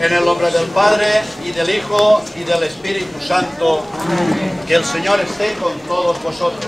En el nombre del Padre, y del Hijo, y del Espíritu Santo, que el Señor esté con todos vosotros.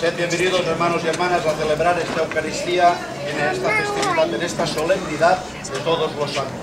Sed bienvenidos, hermanos y hermanas, a celebrar esta Eucaristía en esta festividad, en esta solemnidad de todos los santos.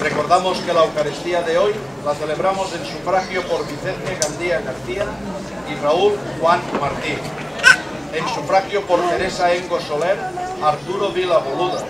Recordamos que la Eucaristía de hoy la celebramos en sufragio por Vicente Gandía García y Raúl Juan Martín. En sufragio por Teresa Engo Soler, Arturo Vila Boluda,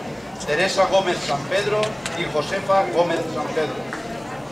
Teresa Gómez San Pedro y Josefa Gómez San Pedro.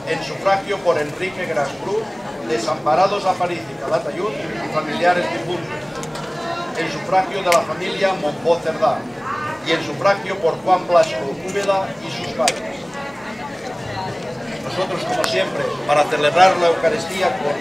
En sufragio por Enrique Grascruz, Desamparados Aparici Calatayud y familiares difuntos. En sufragio de la familia Monpó Cerdá. Y en sufragio por Juan Blasco Úbeda y sus padres. Nosotros, como siempre, para celebrar la Eucaristía con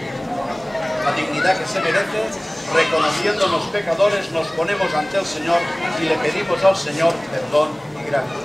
la dignidad que se merece, reconociendo los pecadores, nos ponemos ante el Señor y le pedimos al Señor perdón y gracia.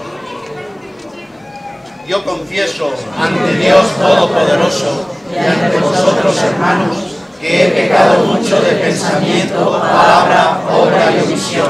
Yo confieso ante Dios Todopoderoso y ante vosotros, hermanos, que he pecado mucho de pensamiento, palabra, obra y omisión,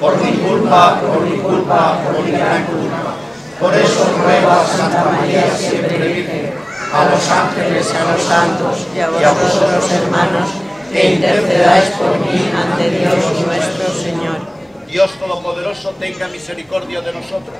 por mi culpa, por mi culpa, por mi gran culpa. Por eso ruego a Santa María siempre Virgen, a los ángeles, a los santos y a vosotros, hermanos, que intercedáis por mí ante Dios nuestro Señor. Dios Todopoderoso tenga misericordia de nosotros,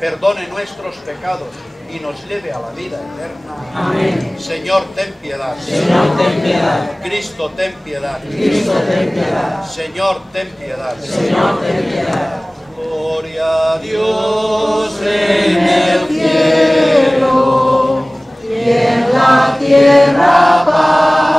perdone nuestros pecados y nos lleve a la vida eterna. Amén. Señor, ten piedad. Señor, ten piedad. Cristo, ten piedad. Cristo, ten piedad. Señor, ten piedad. Señor, ten piedad. Gloria a Dios en el cielo. Y en la tierra paz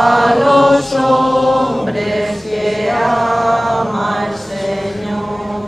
a los hombres que ama el Señor.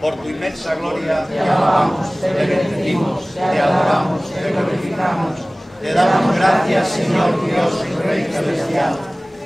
Por tu inmensa gloria Te alabamos, te bendecimos, te adoramos, te glorificamos. te damos gracias, Señor Dios y Rey celestial,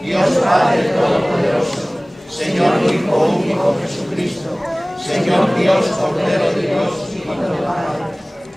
Dios Padre Todopoderoso, Señor Hijo único Jesucristo, Señor Dios Cordero de Dios, del Padre.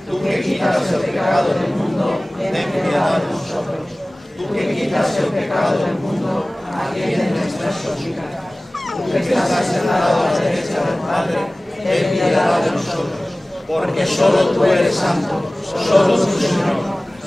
Tú que quitas el pecado del mundo, ten piedad de nosotros. Tú que quitas el pecado del mundo, atiende nuestras súplicas. Tú que estás sentado a la derecha del Padre, ten piedad de nosotros. Porque solo tú eres santo, solo tú Señor,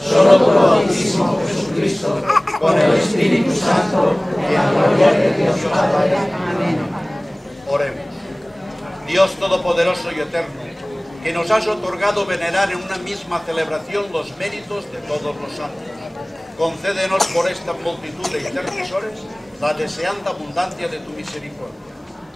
solo el bautismo Jesucristo, con el Espíritu Santo, en la gloria de Dios Padre. Amén. Oremos. Dios Todopoderoso y Eterno, que nos has otorgado venerar en una misma celebración los méritos de todos los santos. Concédenos por esta multitud de intercesores la deseante abundancia de tu misericordia.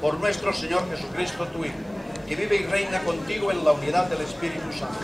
Por nuestro Señor Jesucristo, tu Hijo, que vive y reina contigo en la unidad del Espíritu Santo,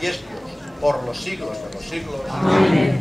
y es Dios por los siglos de los siglos. Amén.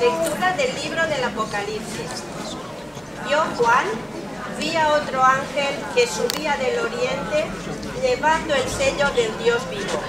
Lectura del libro del Apocalipsis. Yo, Juan, otro ángel que subía del oriente llevando el sello del Dios vivo.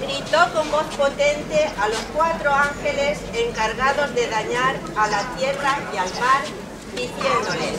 Gritó con voz potente a los cuatro ángeles encargados de dañar a la tierra y al mar, diciéndoles,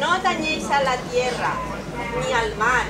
no dañéis a la tierra, ni al mar,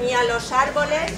ni a los árboles,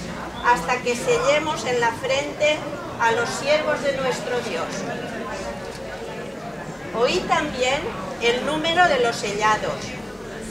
hasta que sellemos en la frente a los siervos de nuestro Dios. Oí también el número de los sellados,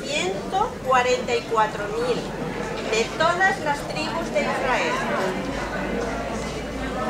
144.000 de todas las tribus de Israel.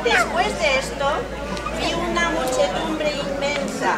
Después de esto, vi una muchedumbre inmensa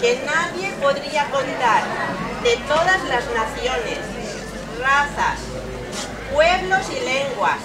que nadie podría contar, de todas las naciones, razas, pueblos y lenguas,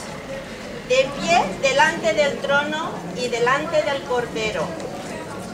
de pie delante del trono y delante del cordero,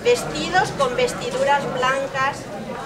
vestidos con vestiduras blancas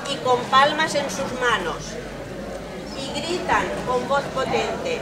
y con palmas en sus manos, y gritan con voz potente,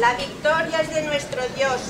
la victoria es de nuestro Dios,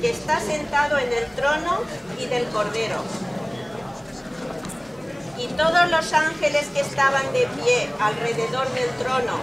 que está sentado en el trono y del cordero. Y todos los ángeles que estaban de pie alrededor del trono,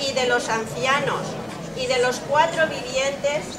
y de los ancianos, y de los cuatro vivientes,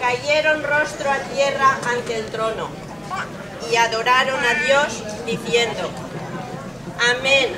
cayeron rostro a tierra ante el trono y adoraron a Dios diciendo, Amén,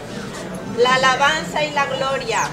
la alabanza y la gloria,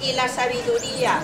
y la sabiduría,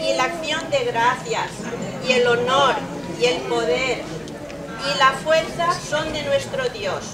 y la acción de gracias, y el honor, y el poder, y la fuerza son de nuestro Dios,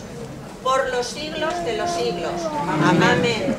por los siglos de los siglos. Amén.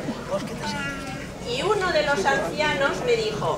Y uno de los ancianos me dijo,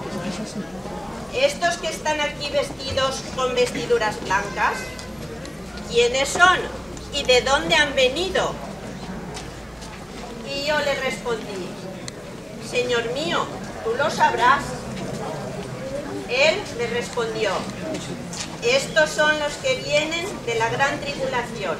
estos que están aquí vestidos con vestiduras blancas, ¿quiénes son? ¿Y de dónde han venido? Yo le respondí, Señor mío, tú lo sabrás. Él me respondió, estos son los que vienen de la gran tribulación.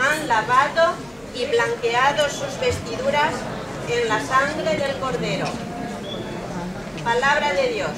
Han lavado y blanqueado sus vestiduras en la sangre del Cordero. Palabra de Dios.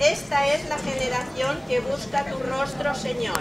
Esta es la generación que busca tu rostro, Señor.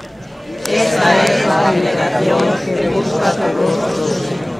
Esta es la generación que busca tu rostro, Señor.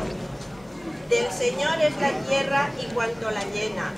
Del Señor es la tierra y cuanto la llena,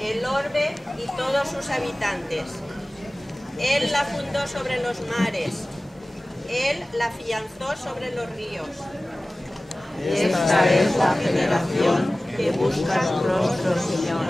el orbe y todos sus habitantes. Él la fundó sobre los mares, Él la afianzó sobre los ríos. Esta es la generación que busca tu rostro, Señor.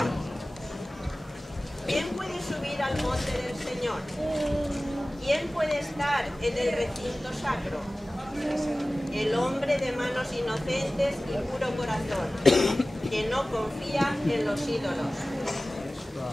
¿Quién puede subir al monte del Señor? ¿Quién puede estar en el recinto sacro? El hombre de manos inocentes y puro corazón, que no confía en los ídolos.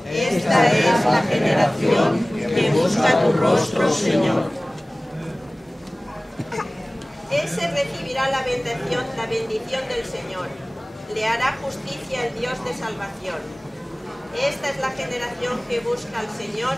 Esta es la generación que busca tu rostro, Señor. Ese recibirá la bendición, la bendición del Señor. Le hará justicia el Dios de salvación. Esta es la generación que busca al Señor,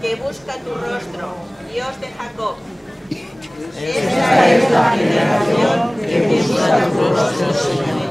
que busca tu rostro, Dios de Jacob. Esta es la generación que busca rostro, Señor.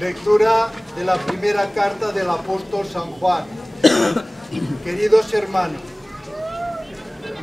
Lectura de la primera carta del apóstol San Juan. Queridos hermanos,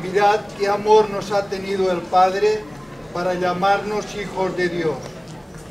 mirad qué amor nos ha tenido el Padre para llamarnos hijos de Dios,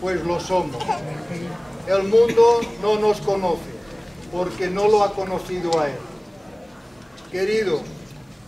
pues lo somos. El mundo no nos conoce, porque no lo ha conocido a Él. Queridos,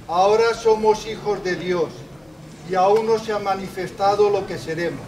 ahora somos hijos de Dios y aún no se ha manifestado lo que seremos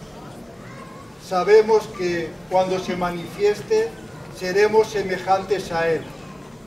sabemos que cuando se manifieste seremos semejantes a Él,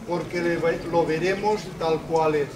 porque lo veremos tal cual es.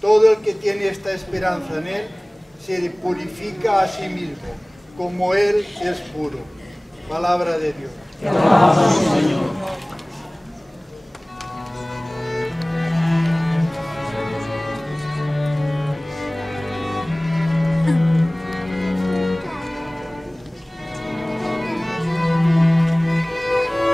Todo el que tiene esta esperanza en Él se purifica a sí mismo, como Él es puro. Palabra de Dios.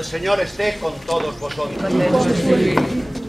El Señor esté con todos vosotros.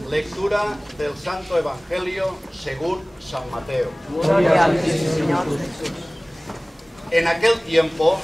Lectura del Santo Evangelio según San Mateo. En aquel tiempo,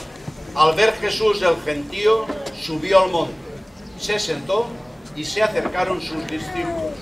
al ver Jesús el gentío, subió al monte, se sentó y se acercaron sus discípulos.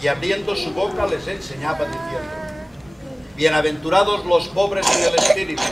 Y abriendo su boca les enseñaba diciendo, Bienaventurados los pobres en el espíritu,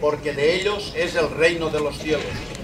porque de ellos es el reino de los cielos.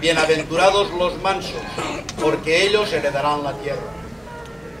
Bienaventurados los mansos, porque ellos heredarán la tierra.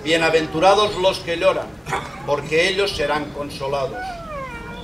Bienaventurados los que lloran, porque ellos serán consolados.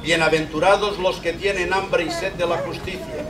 Bienaventurados los que tienen hambre y sed de la justicia,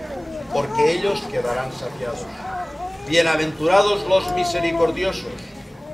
porque ellos quedarán saciados. Bienaventurados los misericordiosos,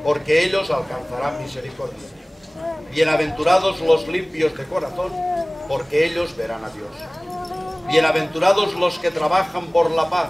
porque ellos alcanzarán misericordia. Bienaventurados los limpios de corazón, porque ellos verán a Dios. Bienaventurados los que trabajan por la paz,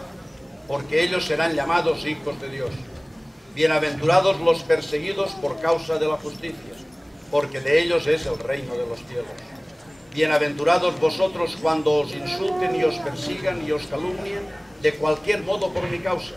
porque ellos serán llamados hijos de Dios. Bienaventurados los perseguidos por causa de la justicia, porque de ellos es el reino de los cielos. Bienaventurados vosotros cuando os insulten y os persigan y os calumnien de cualquier modo por mi causa.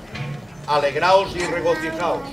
Alegraos y regocijaos,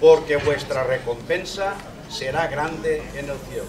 porque vuestra recompensa será grande en el cielo.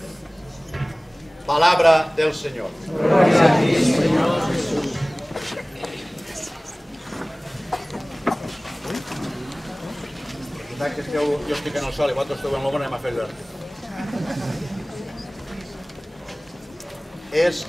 Palabra del Señor. Que. Es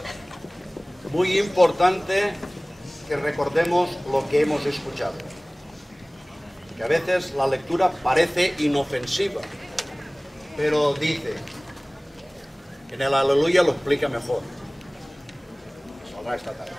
muy importante que recordemos lo que hemos escuchado. Que a veces la lectura parece inofensiva, pero dice, en el aleluya lo explica mejor. Saldrá esta tarde.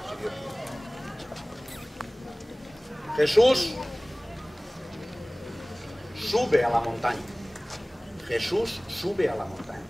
Jesús sube a la montaña. Jesús sube a la montaña.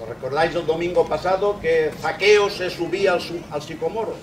¿Os recordáis el domingo pasado que Zaqueo se subía al, al sicomoro?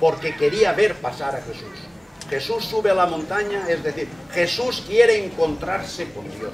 Porque quería ver pasar a Jesús. Jesús sube a la montaña, es decir, Jesús quiere encontrarse con Dios.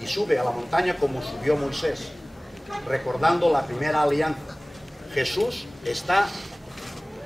Y sube a la montaña como subió Moisés, recordando la primera alianza. Jesús está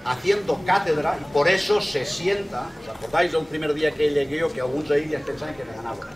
haciendo cátedra y por eso se sienta. ¿Os acordáis del primer día que llegué yo que algunos de ellos pensaban que me ganaban?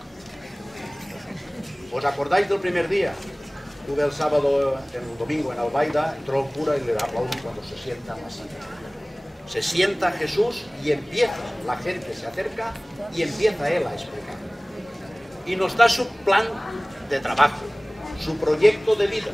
¿Os acordáis del primer día? Tuve el sábado, el domingo en Albaida, entró el cura y le aplaudí cuando se sienta en la silla. Se sienta Jesús y empieza, la gente se acerca y empieza él a explicar. Y nos da su plan de trabajo, su proyecto de vida.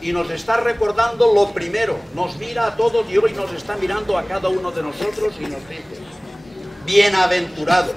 Y nos está recordando lo primero, nos mira a todos y hoy nos está mirando a cada uno de nosotros y nos dice, bienaventurados.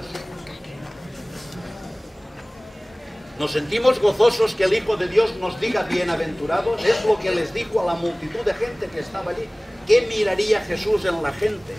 Nos sentimos gozosos que el Hijo de Dios nos diga bienaventurados. Es lo que les dijo a la multitud de gente que estaba allí. ¿Qué miraría Jesús en la gente?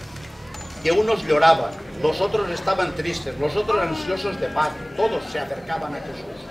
Que unos lloraban, los otros estaban tristes, los otros ansiosos de paz. Todos se acercaban a Jesús.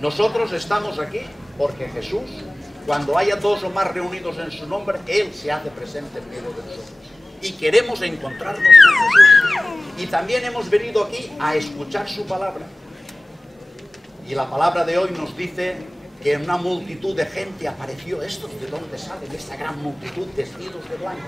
Nosotros estamos aquí porque Jesús, cuando haya dos o más reunidos en su nombre, Él se hace presente en medio de nosotros. Y queremos encontrarnos con Jesús. Y también hemos venido aquí a escuchar su palabra. Y la palabra de hoy nos dice que una multitud de gente apareció. ¿Esto de dónde sale? De esta gran multitud vestidos de blanco.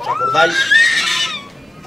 ¿Os acordáis?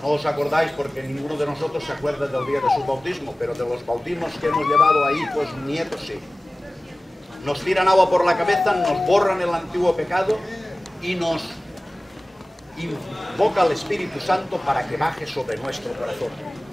No os acordáis porque ninguno de nosotros se acuerda del día de su bautismo, pero de los bautismos que hemos llevado a hijos, nietos, sí. Nos tiran agua por la cabeza, nos borran el antiguo pecado y nos invoca al Espíritu Santo para que baje sobre nuestro corazón,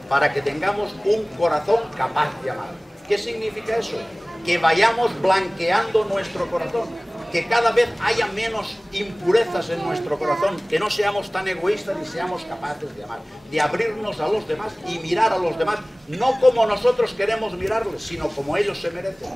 para que tengamos un corazón capaz de amar. ¿Qué significa eso? Que vayamos blanqueando nuestro corazón, que cada vez haya menos impurezas en nuestro corazón, que no seamos tan egoístas y seamos capaces de amar, de abrirnos a los demás y mirar a los demás, no como nosotros queremos mirarles, sino como ellos se merecen.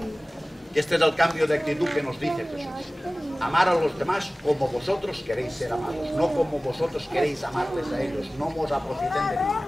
Este es el cambio de actitud que nos dice Jesús. Amar a los demás como vosotros queréis ser amados, no como vosotros queréis amarles a ellos, no os aprofiten de nada.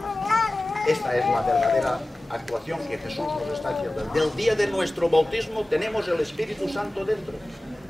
Esta es la verdadera actuación que Jesús nos está haciendo. Del día de nuestro bautismo tenemos el Espíritu Santo dentro.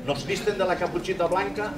Nos visten de la capuchita blanca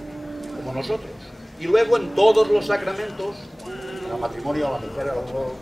como nosotros. Y luego en todos los sacramentos, en el matrimonio, la mujer, amor,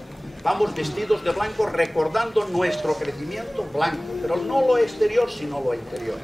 vamos vestidos de blanco recordando nuestro crecimiento blanco, pero no lo exterior, sino lo interior.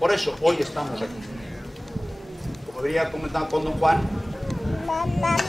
Por eso hoy estamos aquí. Como había comentado con don Juan,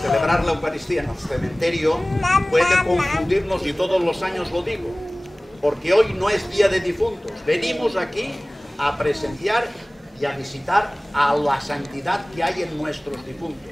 celebrar la Eucaristía en el cementerio puede confundirnos y todos los años lo digo, porque hoy no es día de difuntos. Venimos aquí a presenciar y a visitar a la santidad que hay en nuestros difuntos,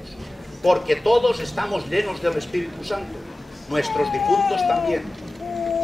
porque todos estamos llenos del Espíritu Santo, nuestros difuntos también.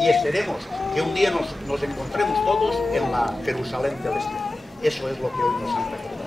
Y esperemos que un día nos, nos encontremos todos en la Jerusalén celestial. Eso es lo que hoy nos han recordado.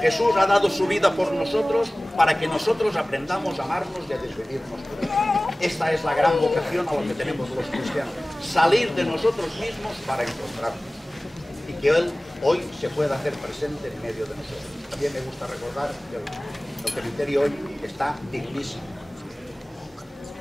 Jesús ha dado su vida por nosotros para que nosotros aprendamos a amarnos y a desvivirnos. Esta es la gran vocación a lo que tenemos los cristianos. Salir de nosotros mismos para encontrarnos. Y que Él hoy se pueda hacer presente en medio de nosotros. También me gusta recordar que el, el cementerio hoy está dignísimo.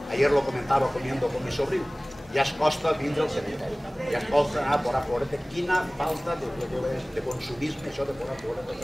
Ayer lo comentaba comiendo con mi sobrino. Ja es costa vindre al cementeri, ja es costa anar a posar floretes. Quina falta de, de, de consumisme això de posar floretes.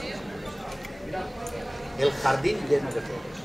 Mira, el jardín lleno de flores.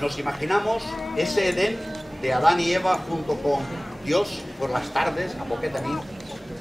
Nos imaginamos ese Edén de Adán y Eva junto con Dios por las tardes, a poqueta nit,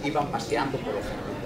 iban paseando por el jardín.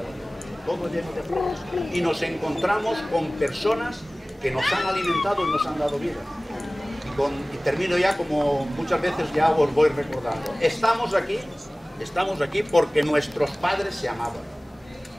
Todo lleno de flores. Y nos encontramos con personas que nos han alimentado y nos han dado vida. Y, termino ya como muchas veces ya os voy recordando. Estamos aquí estamos aquí porque nuestros padres se amaban.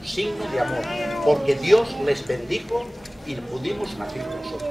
Signo de amor. Porque Dios les bendijo y pudimos nacer nosotros.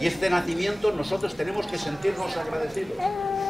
Y este nacimiento nosotros tenemos que sentirnos agradecidos.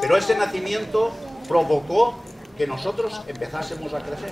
Pero ese nacimiento provocó que nosotros empezásemos a crecer.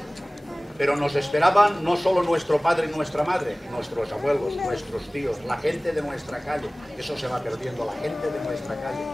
Pero nos esperaban no solo nuestro padre y nuestra madre, nuestros abuelos, nuestros tíos, la gente de nuestra calle. Eso se va perdiendo, la gente de nuestra calle.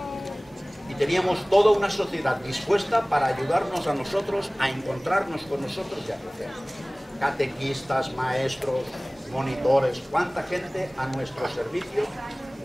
Y teníamos toda una sociedad dispuesta para ayudarnos a nosotros, a encontrarnos con nosotros y a crecer. Catequistas, maestros, monitores, cuánta gente a nuestro servicio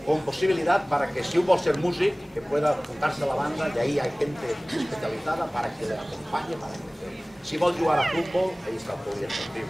con posibilidad para que si hubo ser músico, que pueda juntarse a la banda, de ahí hay gente especializada para que le acompañe para crecer. Si vol jugar a fútbol, ahí está el polideportivo.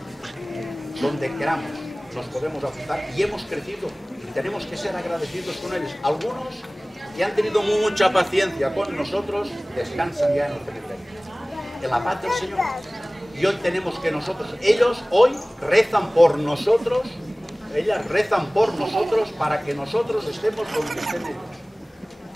Donde queramos, nos podemos apuntar y hemos crecido y tenemos que ser agradecidos con ellos. Algunos que han tenido mucha paciencia con nosotros, descansan ya en el cementerio. En la paz del Señor. Y hoy tenemos que nosotros, ellos hoy rezan por nosotros, ellas rezan por nosotros para que nosotros estemos donde estén ellos,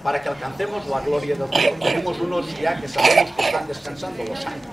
para que alcancemos la gloria de Dios. Tenemos unos ya que sabemos que están descansando los años,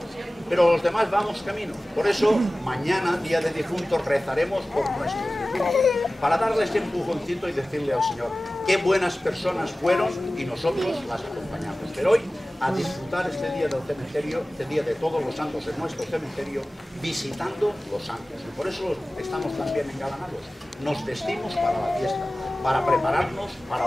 pero los demás vamos camino. Por eso, mañana, día de difuntos, rezaremos por nuestros difuntos, para darles este empujoncito y decirle al Señor, qué buenas personas fueron y nosotros las acompañamos. Pero hoy a disfrutar este día del cementerio, este día de todos los santos en nuestro cementerio, visitando los santos. Y por eso estamos también engalanados. Nos vestimos para la fiesta, para prepararnos para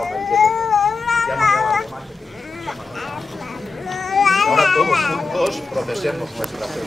el. Ahora todos juntos profesemos nuestra fe.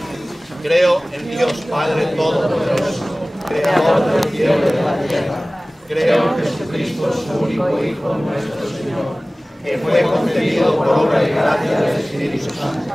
Creo en Dios Padre Todopoderoso, Creador del cielo y de la tierra. Creo en Jesucristo, su único Hijo, nuestro Señor que fue concebido por obra y gracia del Espíritu Santo,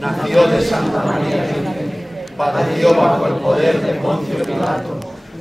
nació de Santa María Virgen, padeció bajo el poder de Poncio Pilato,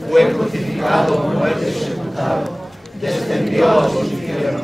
fue crucificado, muerto y sepultado, descendió a los infiernos,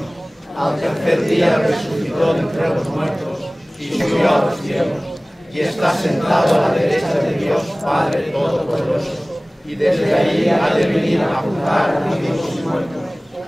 al tercer día resucitó de entre los muertos y subió a los cielos, y está sentado a la derecha de Dios Padre Todopoderoso, y desde ahí ha de venir a juzgar a vivos y muertos.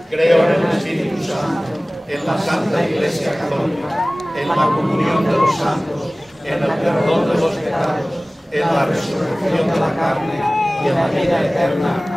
Creo en el Espíritu Santo en la Santa Iglesia Católica, en la comunión de los santos, en el perdón de los pecados, en la resurrección de la carne y en la vida eterna.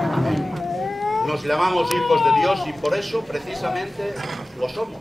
Nos llamamos hijos de Dios y por eso precisamente lo somos.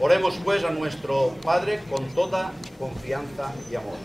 Oremos pues a nuestro Padre con toda confianza y amor.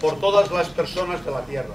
Por todas las personas de la tierra,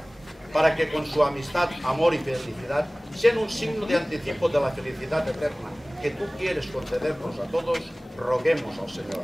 para que con su amistad, amor y felicidad sean un signo de anticipo de la felicidad eterna que tú quieres concedernos a todos, roguemos al Señor.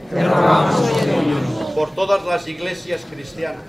Por todas las iglesias cristianas,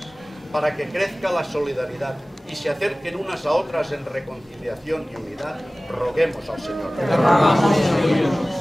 para que crezca la solidaridad y se acerquen unas a otras en reconciliación y unidad, roguemos al Señor.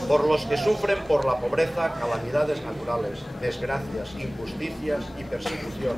Por los que sufren por la pobreza, calamidades naturales, desgracias, injusticias y persecución,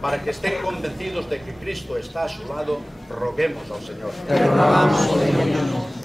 para que estén convencidos de que Cristo está a su lado, roguemos al Señor.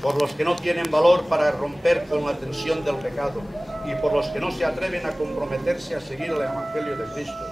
Por los que no tienen valor para romper con la tensión del pecado y por los que no se atreven a comprometerse a seguir el Evangelio de Cristo,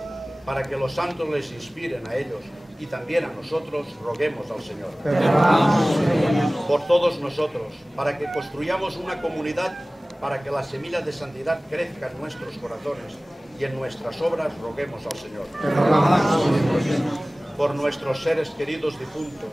para que los santos les inspiren a ellos y también a nosotros, roguemos al Señor. Por todos nosotros, para que construyamos una comunidad, para que la semilla de santidad crezca en nuestros corazones y en nuestras obras roguemos al Señor. Por nuestros seres queridos difuntos,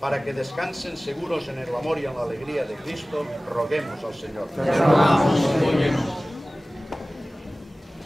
para que descansen seguros en el amor y en la alegría de Cristo, roguemos al Señor.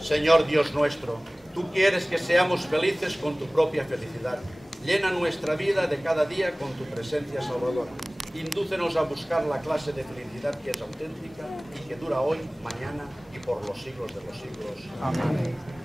Señor Dios nuestro, tú quieres que seamos felices con tu propia felicidad. Llena nuestra vida de cada día con tu presencia salvadora. Indúcenos a buscar la clase de felicidad que es auténtica y que dura hoy, mañana y por los siglos de los siglos. Amén.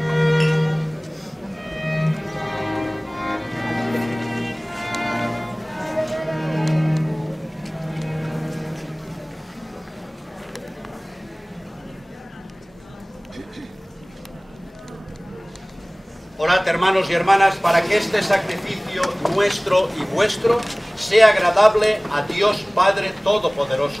Hermanos y hermanas, para que este sacrificio nuestro y vuestro sea agradable a Dios Padre Todopoderoso.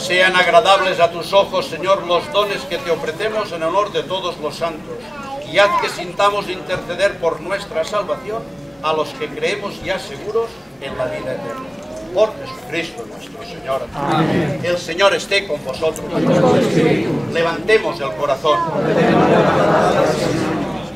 Sean agradables a tus ojos, Señor, los dones que te ofrecemos en honor de todos los santos, y haz que sintamos interceder por nuestra salvación a los que creemos ya seguros en la vida eterna. Por Jesucristo nuestro Señor. El Señor esté con vosotros. Levantemos el corazón.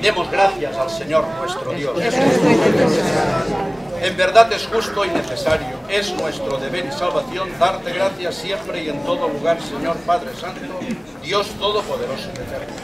Demos gracias al Señor nuestro Dios. En verdad es justo y necesario, es nuestro deber y salvación darte gracias siempre y en todo lugar, Señor Padre Santo, Dios Todopoderoso y Eterno,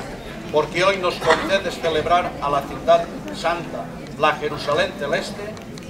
porque hoy nos concedes celebrar a la ciudad santa, la Jerusalén celeste,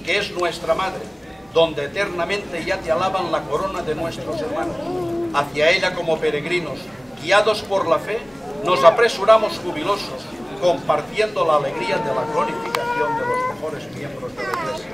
que es nuestra madre, donde eternamente ya te alaban la corona de nuestros hermanos. Hacia ella como peregrinos, guiados por la fe, nos apresuramos jubilosos, compartiendo la alegría de la glorificación de los mejores miembros de la Iglesia,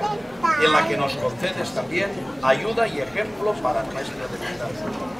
en la que nos concedes también ayuda y ejemplo para nuestra debilidad.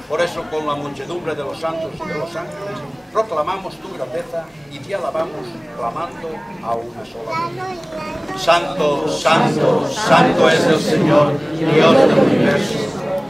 Por eso, con la muchedumbre de los santos y de los ángeles, proclamamos tu grandeza y te alabamos, clamando a una sola voz. Santo, santo, santo es el Señor, Dios del universo.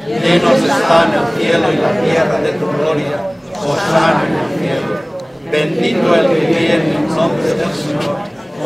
Llenos están el cielo y la tierra de tu gloria, Osana en el cielo. Bendito el que viene en nombre del Señor,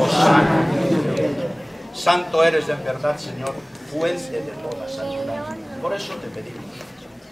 Osana. Santo eres en verdad, Señor, fuente de toda santidad. Por eso te pedimos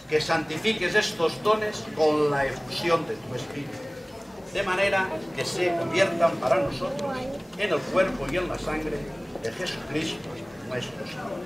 que santifiques estos dones con la efusión de tu Espíritu, de manera que se conviertan para nosotros en el cuerpo y en la sangre de Jesucristo, nuestro Señor,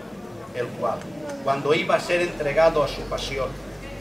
el cual, cuando iba a ser entregado a su pasión,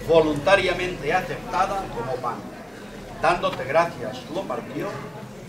voluntariamente aceptada como pan, dándote gracias, lo partió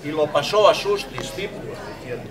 y lo pasó a sus discípulos, diciendo,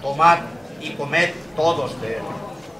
tomad y comed todos de él,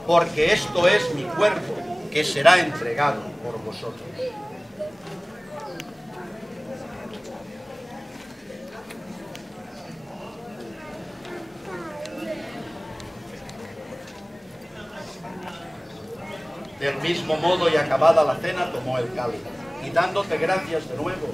porque esto es mi cuerpo que será entregado por vosotros. Del mismo modo y acabada la cena tomó el cáliz y dándote gracias de nuevo,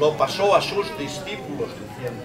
lo pasó a sus discípulos diciendo,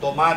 tomad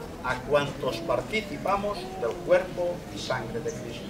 a cuantos participamos del cuerpo y sangre de Cristo.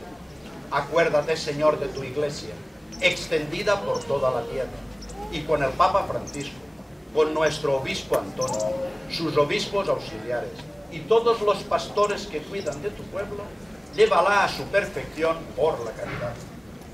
Acuérdate, Señor, de tu iglesia, extendida por toda la tierra, y con el Papa Francisco, con nuestro obispo Antonio, sus obispos auxiliares, y todos los pastores que cuidan de tu pueblo, llévala a su perfección por la caridad.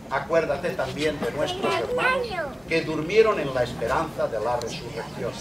Acuérdate también de nuestros hermanos que durmieron en la esperanza de la resurrección,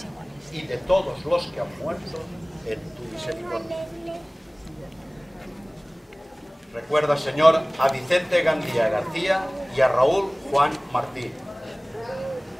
y de todos los que han muerto en tu misericordia. Recuerda, Señor, a Vicente Gandía García y a Raúl Juan Martí.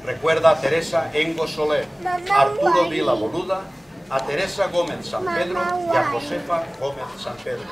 Recuerda a Teresa Engo Soler, a Arturo Vila Boluda, a Teresa Gómez San Pedro y a Josefa Gómez San Pedro.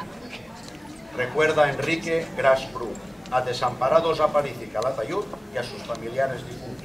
Recuerda a Enrique Gras Bru, a Desamparados Aparici Calatayud y a sus familiares difuntos.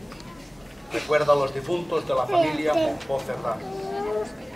Recuerda a los difuntos de la familia Cerdán.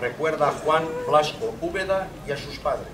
Recuerda a Juan Blasco Úbeda y a sus padres.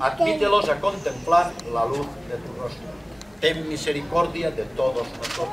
Admítelos a contemplar la luz de tu rostro. Ten misericordia de todos nosotros.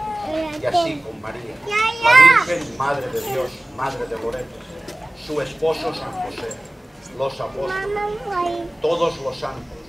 Y así con María, la Virgen, Madre de Dios, Madre de Loreto, su esposo San José, los apóstoles, todos los santos,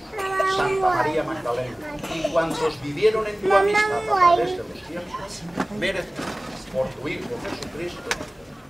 Santa María Magdalena y cuantos vivieron en tu amistad a través de los tiempos, merecen por tu Hijo Jesucristo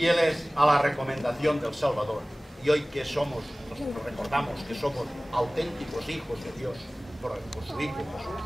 Fieles a la recomendación del Salvador, y hoy que somos, nos recordamos que somos auténticos hijos de Dios por, su Hijo Jesús,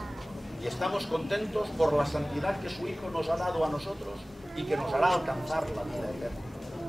y estamos contentos por la santidad que su Hijo nos ha dado a nosotros y que nos hará alcanzar la vida eterna.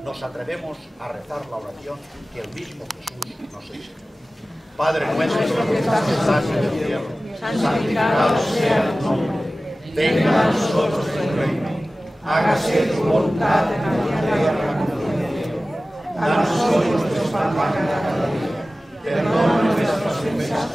Nos atrevemos a rezar la oración que el mismo Jesús nos enseñó. Padre nuestro que estás en el cielo, santificado sea tu nombre. Venga a nosotros tu reino. Hágase tu voluntad en la tierra como en el cielo. Danos hoy nuestro pan cada día. Perdona nuestras ofensas,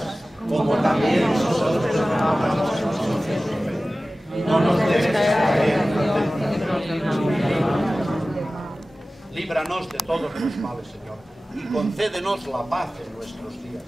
como también nosotros perdonamos a nuestros ofensores. No nos dejes caer en Líbranos de todos los males, Señor, y concédenos la paz en nuestros días,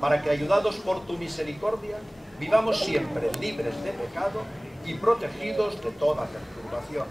para que, ayudados por tu misericordia, vivamos siempre libres de pecado y protegidos de toda perturbación,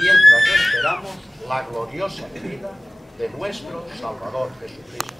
mientras esperamos la gloriosa venida de nuestro Salvador Jesucristo.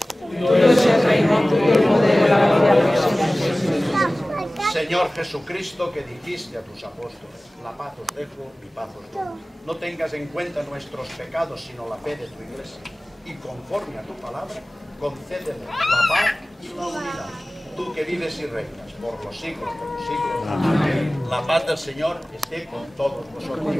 Señor Jesucristo, que dijiste a tus apóstoles, la paz os dejo, mi paz os doy. No tengas en cuenta nuestros pecados, sino la fe de tu iglesia. Y conforme a tu palabra, concédele la paz y la unidad. tú que vives y reinas por los siglos de los siglos. Amén. La paz del Señor esté con todos vosotros.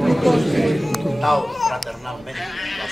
Daos fraternalmente las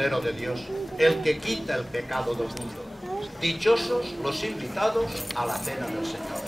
De Dios, el que quita el pecado del mundo. Dichosos los invitados a la cena del Señor.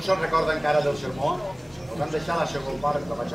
Algú se'n recorda encara del sermó? Us han deixat la segona part que vaig.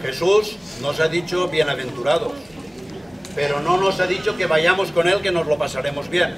Jesús nos ha dicho bienaventurados, pero no nos ha dicho que vayamos con Él, que nos lo pasaremos bien.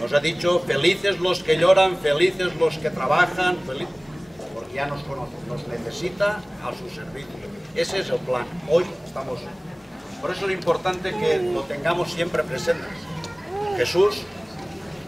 Nos ha dicho felices los que lloran, felices los que trabajan, feliz- porque ya nos conoce, nos necesita a su servicio. Ese es el plan. Hoy estamos. Por eso es importante que lo tengamos siempre presentes. Jesús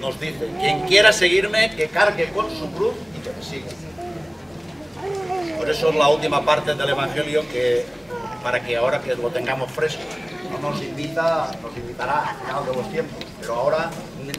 nos dice, quien quiera seguirme, que cargue con su cruz y que me siga. Por eso es la última parte del Evangelio que, para que ahora que lo tengamos fresco, no nos invita, nos invitará al final de los tiempos, pero ahora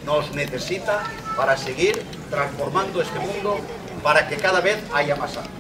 nos necesita para seguir transformando este mundo para que cada vez haya más santos.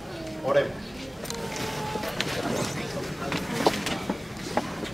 Oremos.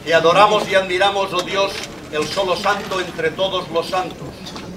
Te adoramos y admiramos, oh Dios, el solo santo entre todos los santos.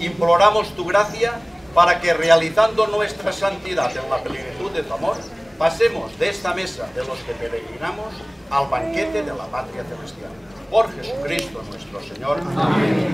Imploramos tu gracia para que realizando nuestra santidad en la plenitud de tu amor, pasemos de esta mesa de los que peregrinamos al banquete de la patria celestial. Por Jesucristo nuestro Señor.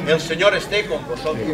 El Señor esté con vosotros.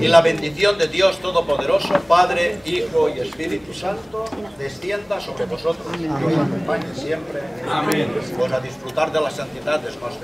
Y la bendición de Dios Todopoderoso, Padre, Hijo y Espíritu Santo, descienda sobre vosotros y os acompañe siempre. Amén. Pues a disfrutar de la santidad de nuestros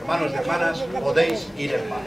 hermanos. Y hermanas, podéis ir en paz.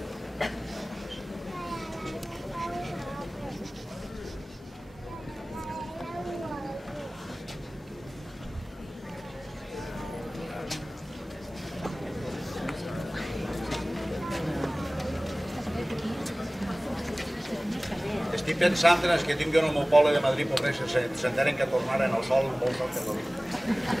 Estic pensant en els que tinguin el meu poble de Madrid pobrers que s'enteren que tornaren al sol molts al terrorisme.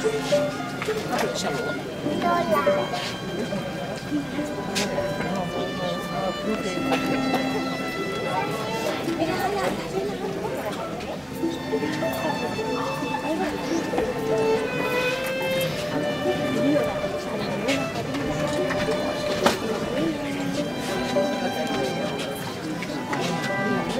下楼了。下楼了。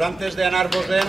Pues antes de anar-vos en...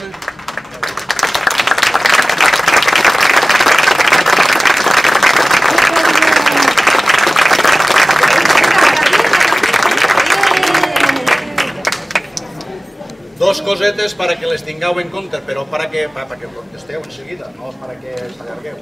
Dos cosetes para que les tingueu en compte, però para que, para, que contesteu en seguida, no para que s'allargueu.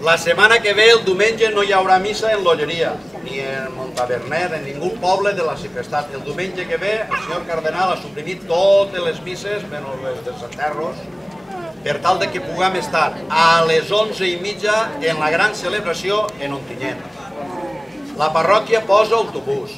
La setmana que ve, el diumenge, no hi haurà missa en l'Olleria, ni en Montaverner, en ningú poble de la Cifrestat. El diumenge que ve, el senyor Cardenal ha suprimit totes les misses, menys les dels enterros, per tal de que puguem estar a les 11 i mitja en la gran celebració en Ontinyent. La parròquia posa autobús.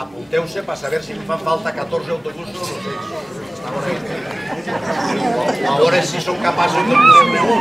Apunteu-se per saber si em fan falta 14 autobusos o 6. A veure, a veure si som capaços de posar-ne un.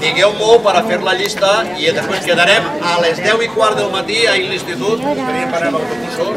Digueu-m'ho per a fer la llista i després quedarem a les 10 i quart del matí a l'institut, amb autobusos,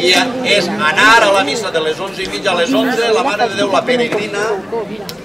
i és anar a la missa de les 11 i mitja a les 11, la Mare de Déu la peregrina,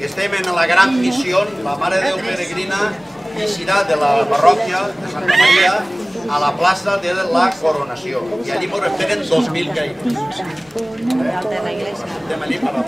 estem en la gran missió, la Mare de Déu peregrina eixirà de la parròquia de Santa Maria a la plaça de la Coronació. I allí ens esperen 2.000 caiguts. Estem per la.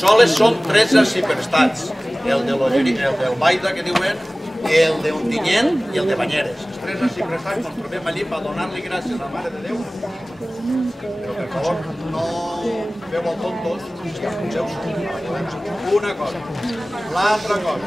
Soles són 13 ciprestats. El de l'Olleria, el del Baida, que diuen, el de Ontinyent i el de Banyeres. Els tres ciprestats ens trobem allí per donar-li gràcies a la Mare de Déu. Però, per favor, no feu el tontos i una cosa. L'altra cosa,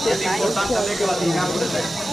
és important també que la tinguem present.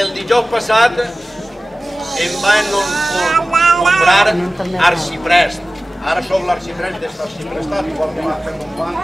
El dijous passat em van nombrar arxiprest. Ara sóc l'arxiprest d'aquest arxiprestat, igual que va fer mon pare.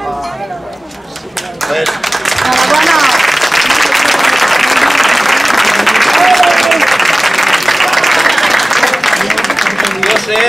Pues, jo sé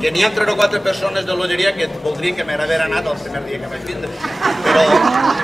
que n'hi ha 3 o 4 persones de l'olleria que voldrien que haver anat el primer dia que vaig vindre. Però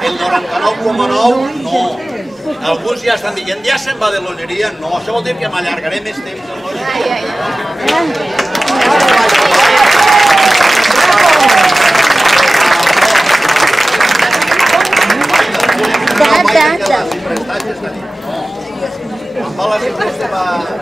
el 99,9 no. Alguns ja estan dient, ja se'n va de l'olleria. No, això vol dir que m'allargaré més temps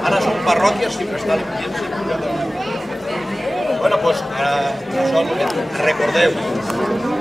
ara són parròquies, podien ser Bueno, pues eh, això recordeu.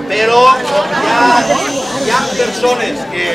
Però hi ha, hi ha persones que,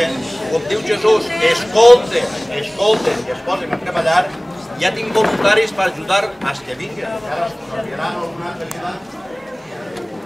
com diu Jesús, escolten, escolten i es posen a treballar, ja tinc voluntaris per ajudar als que vinguin.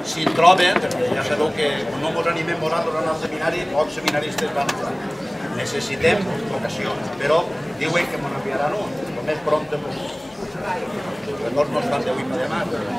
Si en troben, perquè ja sabeu que no ens animem vosaltres en el seminari, pocs seminaristes van necessitem vocacions, però diuen que m'en enviaran un, el més prompt possible. Records no estan d'avui per demà, però...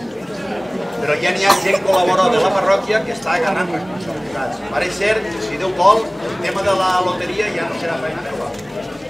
però ja n'hi ha gent col·laboradora de la parròquia que està agarrant responsabilitats. Pareix ser que si Déu vol, el tema de la loteria ja no serà feina meva.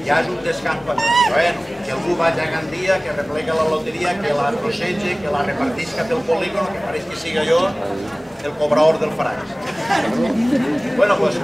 Ja és un mi. Bueno, que algú vagi a Gandia, que replega la loteria, que la trossege, que la repartisca pel polígon, que pareix que siga jo el cobrador del frac. Bueno, pues,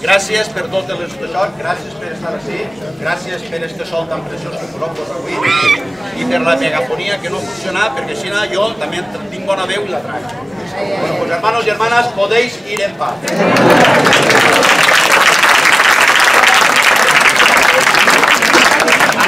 gràcies per tot el això, gràcies per estar així, gràcies per este sol tan preciós que poseu avui i per la megafonia que no funciona, perquè així jo també tinc bona veu i la traig. Bueno, pues hermanos y hermanas, podéis ir en paz.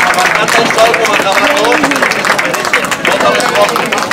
aguantant el sol l'esforç.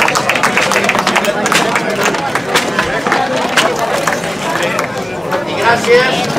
Gracias.